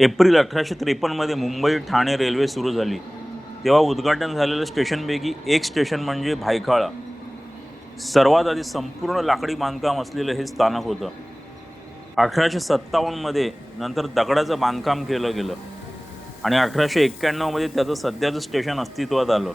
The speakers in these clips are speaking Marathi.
एप्रिल अठराशे त्रेपन्नमध्ये मुंबई ठाणे रेल्वे सुरू झाली. तेव्हा उद्घाटन झालेलं स्टेशनपैकी एक स्टेशन म्हणजे भायखाळा. सर्वात आधी संपूर्ण लाकडी बांधकाम असलेलं हे स्थानक होतं. अठराशे सत्तावन्नमध्ये नंतर दगडाचं बांधकाम केलं गेलं. आणि अठराशे एक्क्याण्णवमध्ये त्याचं सध्याचं स्टेशन अस्तित्वात आलं.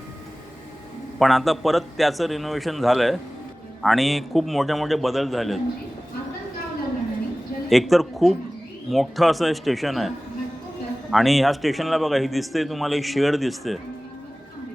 पण आता परत त्याचं रिनोव्हेशन झालं आहे आणि खूप मोठे मोठे बदल झाले आहेत एकतर खूप मोठं असं हे स्टेशन आहे. आणि ह्या स्टेशनला बघा ही दिसते तुम्हाला एक शेड दिसते.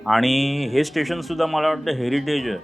आणि हे स्टेशनसुद्धा मला वाटतं हेरिटेज आहे.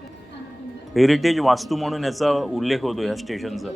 हेरिटेज वास्तू म्हणून याचा उल्लेख होतो ह्या स्टेशनचा.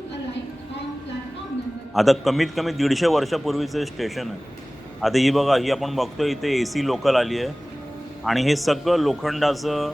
आता कमीत कमी दीडशे वर्षापूर्वीचं हे स्टेशन आहे. आता ही बघा ही आपण बघतो इथे ए सी लोकल आली आहे. आणि हे सगळं लोखंडाचं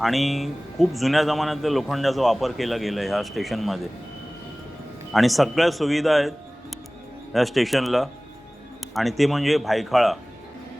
आणि खूप जुन्या जमान्यात लोखंडाचा वापर केला गेला आहे ह्या स्टेशनमध्ये. आणि सगळ्या सुविधा आहेत ह्या स्टेशनला. आणि ते म्हणजे भायखळा.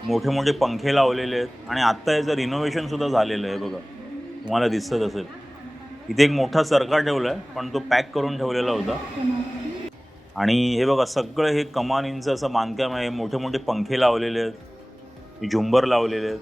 मोठे मोठे पंखे लावलेले आहेत आणि आत्ता याचं रिनोव्हेशनसुद्धा झालेलं आहे बघा. तुम्हाला दिसत असेल. इथे एक मोठा सरकार ठेवला आहे पण तो पॅक करून ठेवलेला होता. आणि हे बघा सगळं हे कमानींचं असं बांधकाम आहे. मोठे मोठे पंखे लावलेले आहेत. झुंबर लावलेले आहेत.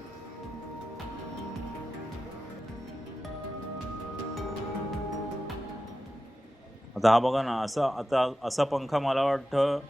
आता हा बघा ना असा आता असा पंखा मला वाटतं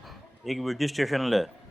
एक ब्रिटिश स्टेशनला आहे.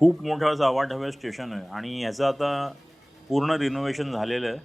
खूप मोठं असं अवाढव्य स्टेशन आहे. आणि याचं आता पूर्ण रिनोव्हेशन झालेलं आहे.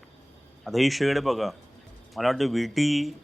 आता ही शेड बघा. मला वाटतं विटी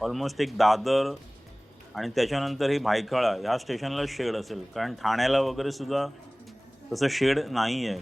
ऑलमोस्ट एक दादर आणि त्याच्यानंतर ही भायखळा ह्या स्टेशनला शेड असेल. कारण ठाण्याला वगैरे सुद्धा तसं शेड नाही आहे.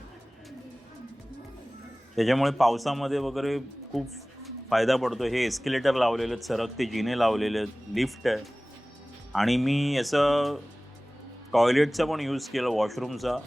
त्याच्यामुळे पावसामध्ये वगैरे खूप फायदा पडतो. हे एस्केलेटर लावलेले आहेत सरकते जिने लावलेले आहेत लिफ्ट आहे. आणि मी याचं टॉयलेटचा पण यूज केला वॉशरूमचा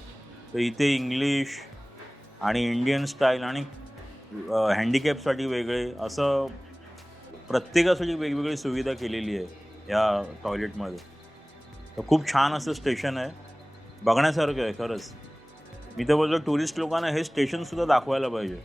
तर इथे इंग्लिश आणि इंडियन स्टाईल आणि हँडिकॅपसाठी वेगळे असं प्रत्येकासाठी वेगवेगळी सुविधा केलेली आहे या टॉयलेटमध्ये तर खूप छान असं स्टेशन आहे. बघण्यासारखं आहे खरंच. मी तर बोलतो टुरिस्ट लोकांना हे स्टेशनसुद्धा दाखवायला पाहिजे.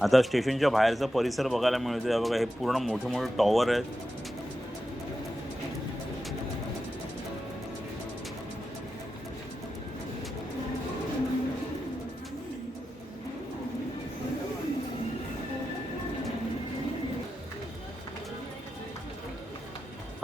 आता स्टेशनच्या बाहेरचा परिसर बघायला मिळतो आहे बघा हे पूर्ण मोठे मोठे टॉवर आहेत.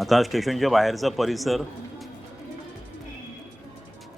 आता स्टेशनच्या बाहेरचा परिसर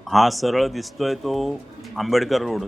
हा सरळ दिसतोय तो आंबेडकर रोड.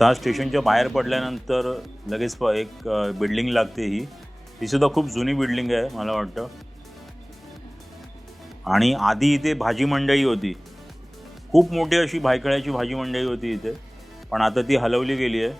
आता स्टेशनच्या बाहेर पडल्यानंतर लगेच प एक बिल्डिंग लागते ही. ती सुद्धा खूप जुनी बिल्डिंग आहे मला वाटतं. आणि आधी इथे भाजी मंडई होती. खूप मोठी अशी भायखळ्याची भाजी मंडई होती इथे. पण आता ती हलवली गेली आहे.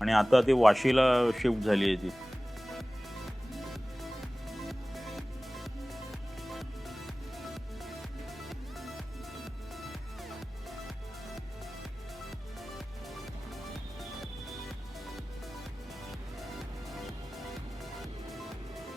आणि आता ते वाशीला शिफ्ट झाली आहे ती.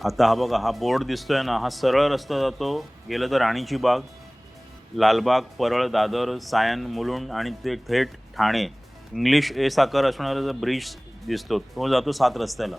आता हा बघा हा बोर्ड दिसतोय ना हा सरळ रस्ता जातो. गेलं तर राणीची बाग लालबाग परळ दादर सायन मुलुंड आणि ते थेट ठाणे. इंग्लिश ए साखर असणारा जो ब्रिज दिसतो तो जातो सात रस्त्याला.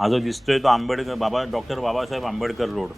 हा जो दिसतोय तो आंबेडकर बाबा डॉक्टर बाबासाहेब आंबेडकर रोड.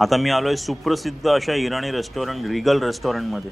आता मी आलो आहे सुप्रसिद्ध अशा इराणी रेस्टॉरंट रिगल रेस्टॉरंटमध्ये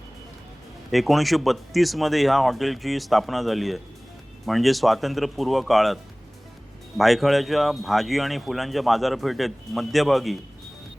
एकोणीसशे बत्तीसमध्ये ह्या हॉटेलची स्थापना झाली आहे. म्हणजे स्वातंत्र्यपूर्व काळात. भायखळ्याच्या भाजी आणि फुलांच्या बाजारपेठेत मध्यभागी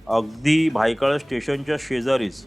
अगदी भायखळा स्टेशनच्या शेजारीच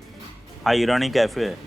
हा इराणी कॅफे आहे.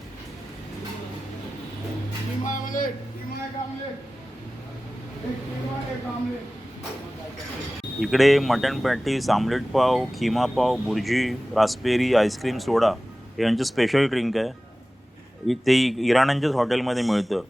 इकडे मटण पॅटीस आमलेट पाव खिमा पाव बुर्जी रास्पेरी आईस्क्रीम सोडा हे यांचं स्पेशल ड्रिंक आहे. ते इराण्यांच्याच हॉटेलमध्ये मिळतं.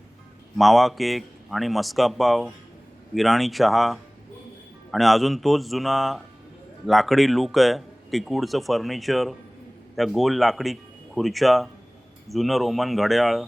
मावा केक आणि मस्का पाव इराणी चहा आणि अजून तोच जुना लाकडी लूक आहे टिकूडचं फर्निचर त्या गोल लाकडी खुर्च्या जुनं रोमन घड्याळ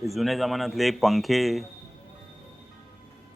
ते जुन्या जमान्यातले पंखे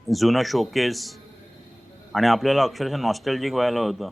जुनं शोकेस आणि आपल्याला अक्षरशः नॉस्टॅल्जिक व्हायला होतं.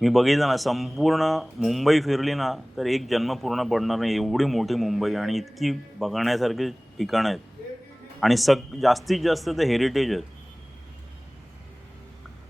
मी बघितलं ना संपूर्ण मुंबई फिरली ना तर एक जन्म पूर्ण पडणार नाही एवढी मोठी मुंबई आणि इतकी बघण्यासारखी ठिकाणं आहेत. आणि सग जास्तीत जास्त ते हेरिटेज आहेत.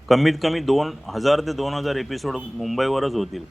कमीत कमी दोन हजार ते दोन हजार एपिसोड मुंबईवरच होतील.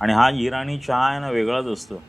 आणि हा इराणी चहा आहे ना वेगळाच असतो.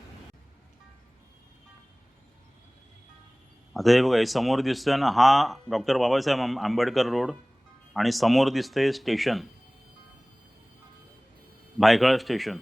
आता हे बघा हे समोर दिसतोय ना हा डॉक्टर बाबासाहेब आंबेडकर रोड आणि समोर दिसतंय स्टेशन भायखळा स्टेशन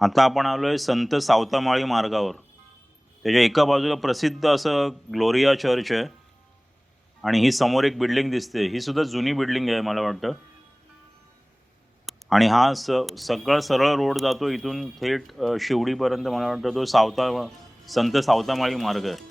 आता आपण आलोय संत सावतामाळी मार्गावर. त्याच्या एका बाजूला प्रसिद्ध असं ग्लोरिया चर्च आहे. आणि ही समोर एक बिल्डिंग दिसते. ही सुद्धा जुनी बिल्डिंग आहे मला वाटतं. आणि हा स सगळा सरळ रोड जातो इथून थेट शिवडीपर्यंत मला वाटतं तो सावता संत सावतामाळी मार्ग आहे.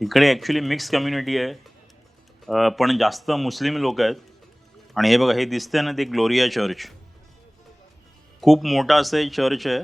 इकडे ॲक्च्युली मिक्स कम्युनिटी आहे. पण जास्त मुस्लिम लोक आहेत. आणि हे बघा हे दिसतंय ना ते ग्लोरिया चर्च. खूप मोठा असं हे चर्च आहे.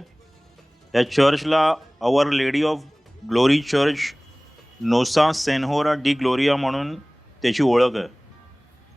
या चर्चला our lady of glory church नोसा सेन्होरा डी ग्लोरिया म्हणून त्याची ओळख आहे.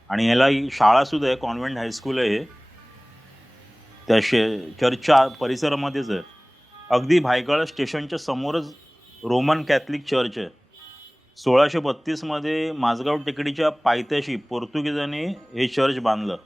आणि ह्याला ही शाळासुद्धा आहे कॉन्व्हेंट हायस्कूल आहे त्या शे चर्चच्या परिसरामध्येच आहे. अगदी भायखळा स्टेशनच्या समोरच रोमन कॅथलिक चर्च आहे. सोळाशे बत्तीसमध्ये माझगाव टेकडीच्या पायथ्याशी पोर्तुगीजांनी हे चर्च बांधलं.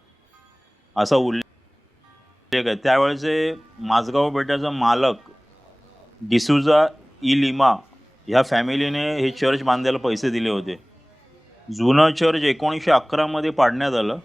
असा उल्लेख आहे. त्यावेळेचे माझगाव बेटाचा मालक डिसुजा ई लिमा ह्या फॅमिलीने हे चर्च बांधायला पैसे दिले होते. जुनं चर्च एकोणीसशे अकरामध्ये पाडण्यात आलं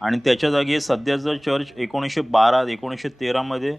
आणि त्याच्या जागी सध्याचं चर्च एकोणीसशे बारा एकोणीसशे तेरामध्ये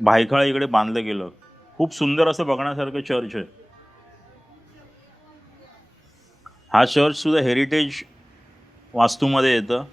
भायखळा इकडे बांधलं गेलं. खूप सुंदर असं बघण्यासारखं चर्च आहे. हा चर्चसुद्धा हेरिटेज वास्तूमध्ये येतं.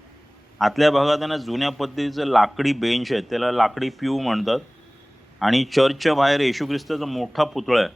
आतल्या भागात आहे ना जुन्या पद्धतीचं लाकडी बेंच आहे. त्याला लाकडी प्यू म्हणतात. आणि चर्चच्या बाहेर येशू ख्रिस्ताचा मोठा पुतळा आहे.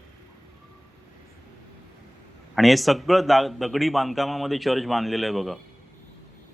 आणि हे सगळं दा दगडी बांधकामामध्ये चर्च बांधलेलं आहे बघा.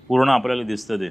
पूर्ण आपल्याला दिसतं ते.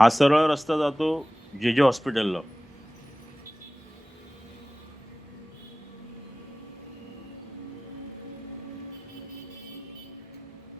हा सरळ रस्ता जातो जे जे हॉस्पिटलला.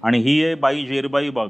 आणि ही आहे बाई जेरबाई बाग.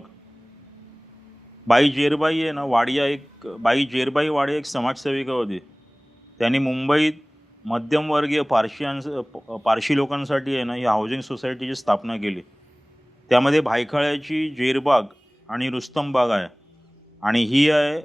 बाई जेरबाई आहे ना वाडिया एक बाई जेरबाई वाडिया एक समाजसेविका होती त्यांनी मुंबईत मध्यमवर्गीय पारशियांस पारशी लोकांसाठी आहे ना ही हाऊसिंग सोसायटीची स्थापना केली. त्यामध्ये भायखळ्याची जेरबाग आणि रुस्तम बाग आहे. आणि ही आहे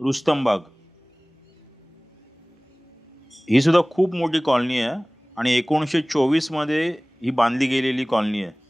रुस्तम बाग. ही सुद्धा खूप मोठी कॉलनी आहे आणि एकोणीसशे चोवीसमध्ये ही बांधली गेलेली कॉलनी आहे.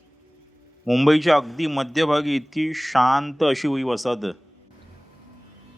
मुंबईच्या अगदी मध्यभागी इतकी शांत अशी ही वसाहत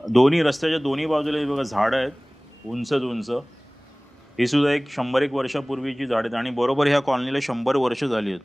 दोन्ही रस्त्याच्या दोन्ही बाजूला बघा झाडं आहेत उंचच उंच. ही सुद्धा एक शंभर एक वर्षापूर्वीची झाडं आहेत आणि बरोबर ह्या कॉलनीला शंभर वर्ष झाली आहेत.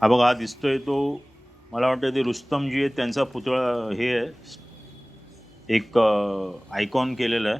हा बघा हा दिसतोय तो मला वाटतं ते रुस्तमजी आहे त्यांचा पुतळा हे आहे. एक आयकॉन केलेलं आहे.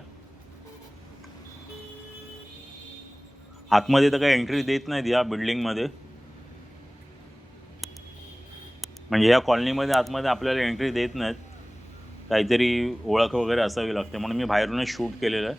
आतमध्ये तर काही एंट्री देत नाहीत या बिल्डिंगमध्ये म्हणजे ह्या कॉलनीमध्ये आतमध्ये आपल्याला एंट्री देत नाहीत. काहीतरी ओळख वगैरे असावी लागते म्हणून मी बाहेरूनच शूट केलेलं आहे.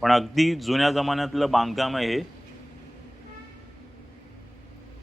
पण अगदी जुन्या जमान्यातलं बांधकाम आहे हे.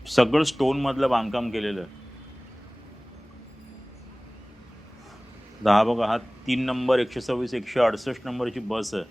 सगळं स्टोनमधलं बांधकाम केलेलं आहे. दहा बघा हा तीन नंबर एकशे सव्वीस एकशे अडुसष्ट नंबरची बस आहे.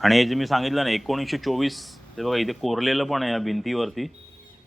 आणि हे जे मी सांगितलं ना एकोणीसशे चोवीस ते बघा इथे कोरलेलं पण आहे या भिंतीवरती.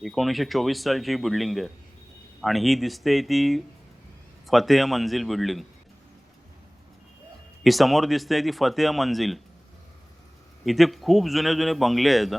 एकोणीसशे चोवीस सालची ही बिल्डिंग आहे. आणि ही दिसते ती फतेह मंजिल बिल्डिंग ही समोर दिसते ती फतेह मंजिल. इथे खूप जुने जुने बंगले आहेत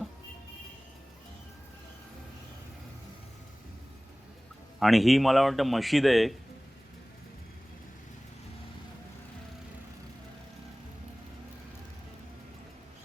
आणि ही मला वाटतं मशीद आहे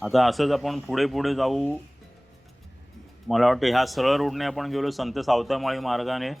आता असंच आपण पुढे पुढे जाऊ. मला वाटतं ह्या सरळ रोडने आपण गेलो संत सावतामाळी मार्गाने.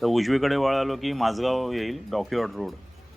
तर उजवीकडे वळालो की माझगाव येईल डॉक्युआट रोड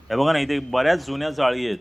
हे बघा ना इथे बऱ्याच जुन्या चाळी आहेत.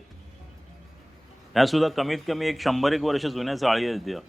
ह्यासुद्धा कमीत कमी एक शंभर एक वर्ष जुन्या चाळी आहेत त्या.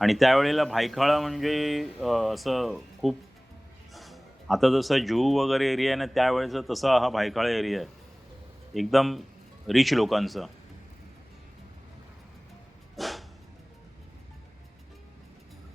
आणि त्यावेळेला भायखळा म्हणजे असं खूप आता जसं जुहू वगैरे एरिया आहे ना त्यावेळेचा तसा हा भायखळा एरिया आहे. एकदम रिच लोकांचा.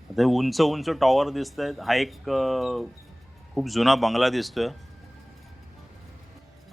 आता उंच उंच टॉवर दिसत आहेत हा एक खूप जुना बंगला दिसतोय.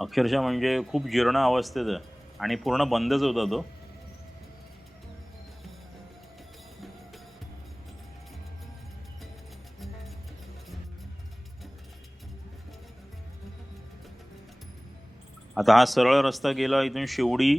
अक्षरशः म्हणजे खूप जीर्ण अवस्थेत आहे. आणि पूर्ण बंदच होता तो. आता हा सरळ रस्ता गेला इथून शिवडी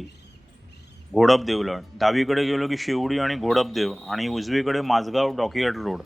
घोडपदेवला डावीकडे गेलो की शिवडी आणि घोडपदेव आणि उजवीकडे माझगाव डॉकियाट रोड.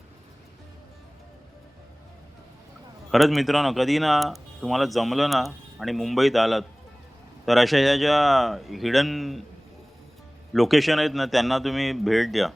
खरंच मित्रांनो कधी ना तुम्हाला जमलं ना आणि मुंबईत आलात तर अशा ह्या ज्या हिडन लोकेशन आहेत ना त्यांना तुम्ही भेट द्या.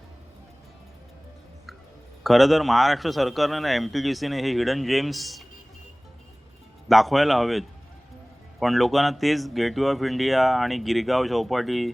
खरं तर महाराष्ट्र सरकारने ना एम टी डी सीने हे हिडन जेम्स दाखवायला हवेत. पण लोकांना तेच गेटवे ऑफ इंडिया आणि गिरगाव चौपाटी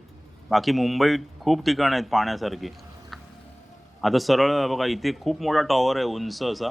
बाकी मुंबईत खूप ठिकाणं आहेत पाण्यासारखी. आता सरळ बघा इथे खूप मोठा टॉवर आहे उंच असा.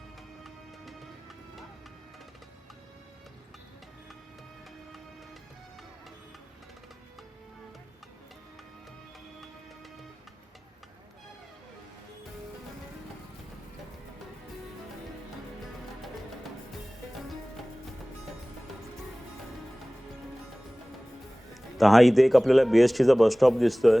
तर हा इथे एक आपल्याला बी एस टीचा बस स्टॉप दिसतोय.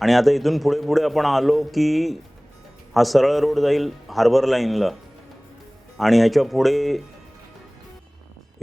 आणि आता इथून पुढे पुढे आपण आलो की हा सरळ रोड जाईल हार्बर लाईनला आणि ह्याच्या पुढे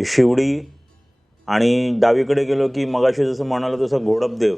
शिवडी आणि डावीकडे गेलो की मगाशी जसं म्हणालो तसं घोडपदेव.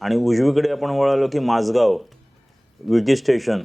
आणि उजवीकडे आपण वळालो की माझगाव विटी स्टेशन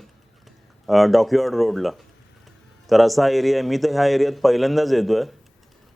डॉक्युआर्ड रोडला तर असा एरिया आहे. मी तर ह्या एरियात पहिल्यांदाच येतो आहे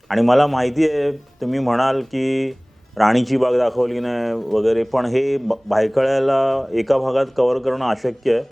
आणि मला माहिती आहे तुम्ही म्हणाल की राणीची बाग दाखवली नाही वगैरे पण हे ब- भायखळ्याला एका भागात कवर करणं अशक्य आहे.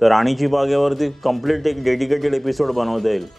तर राणीची बागेवरती कंप्लीट एक डेडिकेटेड एपिसोड बनवता येईल.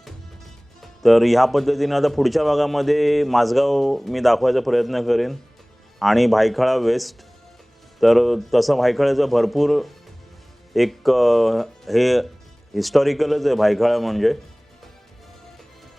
तर ह्या पद्धतीनं आता पुढच्या भागामध्ये माझगाव मी दाखवायचा प्रयत्न करेन. आणि भायखळा वेस्ट तर तसं भायखळ्याचं भरपूर एक हे हिस्टॉरिकलच आहे भायखळा म्हणजे.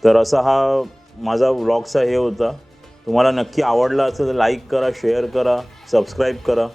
तर असा हा माझा व्लॉगचा हे होता. तुम्हाला नक्की आवडला असेल तर लाईक करा शेअर करा सबस्क्राईब करा.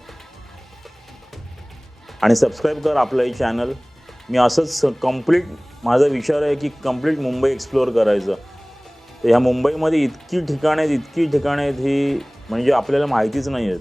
आणि सबस्क्राईब करा आपलं हे चॅनल मी असंच कंप्लीट माझा विचार आहे की कंप्लीट मुंबई एक्सप्लोअर करायचं. तर ह्या मुंबईमध्ये इतकी ठिकाणं आहेत इतकी ठिकाणं आहेत ही म्हणजे आपल्याला माहितीच नाही आहेत.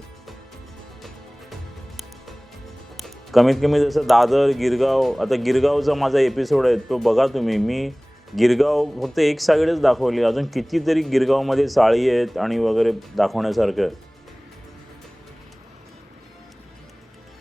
कमीत कमी जसं दादर गिरगाव आता गिरगावचा माझा एपिसोड आहे तो बघा तुम्ही. मी गिरगाव फक्त एक साईडच दाखवली. अजून कितीतरी गिरगावमध्ये चाळी आहेत आणि वगैरे दाखवण्यासारखं.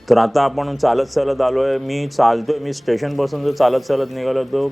तर आता आपण चालत चालत आलो आहे मी चालतोय. मी स्टेशनपासून जर चालत चालत निघालो तो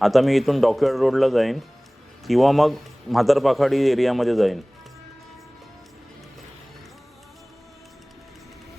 आता मी इथून डॉक्युआर्ड रोडला जाईन किंवा मग म्हातारपाखाडी एरियामध्ये जाईन.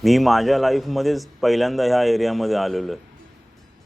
मी माझ्या लाईफमध्येच पहिल्यांदा ह्या एरियामध्ये आलेलो आहे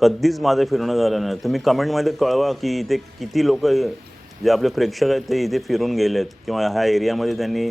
कधीच माझं फिरणं झालं नाही. तुम्ही कमेंटमध्ये कळवा की इथे किती लोक जे आपले प्रेक्षक आहेत ते इथे फिरून गेले आहेत किंवा ह्या एरियामध्ये त्यांनी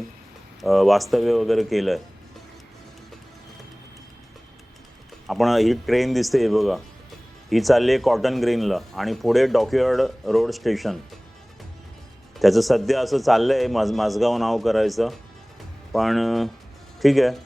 वास्तव्य वगैरे केलं आहे आपण ही ट्रेन दिसते हे बघा. ही चालली आहे कॉटन ग्रीनला आणि पुढे डॉक्युआर्ड रोड स्टेशन त्याचं सध्या असं चाललं आहे माझ माझगाव नाव करायचं. पण ठीक आहे.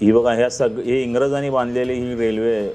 ही बघा ह्या सग हे इंग्रजांनी बांधलेली ही रेल्वे आहे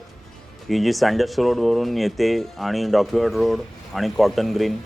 ही जी सँडस रोडवरून येते आणि डॉक्युआर्ड रोड आणि कॉटन ग्रीन.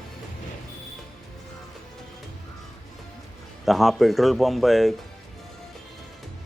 तर हा पेट्रोल पंप आहे.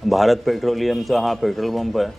भारत पेट्रोलियमचा हा पेट्रोल पंप आहे.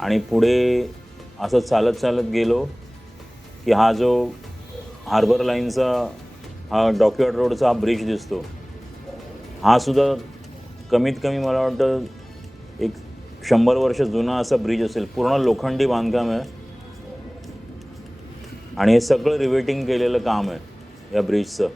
आणि पुढे असं चालत चालत गेलो की हा जो हार्बर लाईनचा हा डॉक्युआर्ट रोडचा हा ब्रिज दिसतो हा सुद्धा कमीत कमी मला वाटतं एक शंभर वर्ष जुना असा ब्रिज असेल. पूर्ण लोखंडी बांधकाम आहे. आणि हे सगळं रिवेटिंग केलेलं काम आहे या ब्रिजचं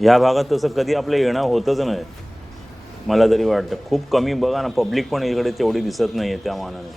या भागात तसं कधी आपलं येणं होतच नाही. मला तरी वाटतं. खूप कमी बघा ना पब्लिक पण इकडे तेवढी दिसत नाही आहे त्या मानाने.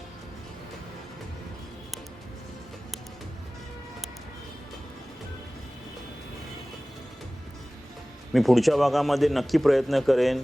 मी पुढच्या भागामध्ये नक्की प्रयत्न करेन.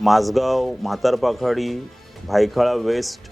माझगाव म्हातारपाखाडी भायखळा वेस्ट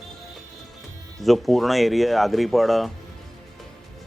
जो पूर्ण एरिया आहे आगरीपाडा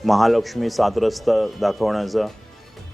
महालक्ष्मी सात रस्ता दाखवण्याचा.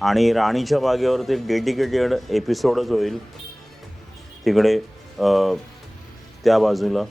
आणि राणीच्या बागेवरती ते डेडिकेटेड एपिसोडच होईल. तिकडे त्या बाजूला.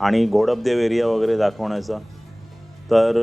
आणि घोडपदेव एरिया वगैरे दाखवण्याचा. तर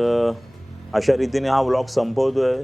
अशा रीतीने हा व्लॉग संपवतो आहे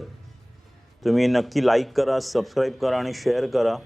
तुम्ही नक्की लाईक करा सबस्क्राईब करा आणि शेअर करा.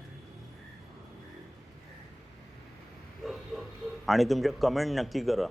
आणि तुमच्या कमेंट नक्की करा.